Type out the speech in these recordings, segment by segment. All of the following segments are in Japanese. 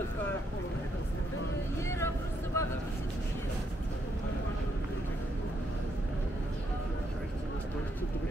Thank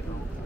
you.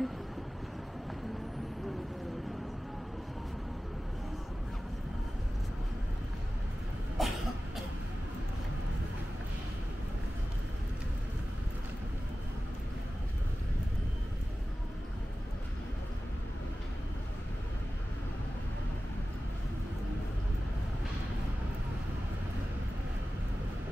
Mm-hmm.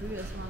个月是吗？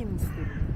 勤務してる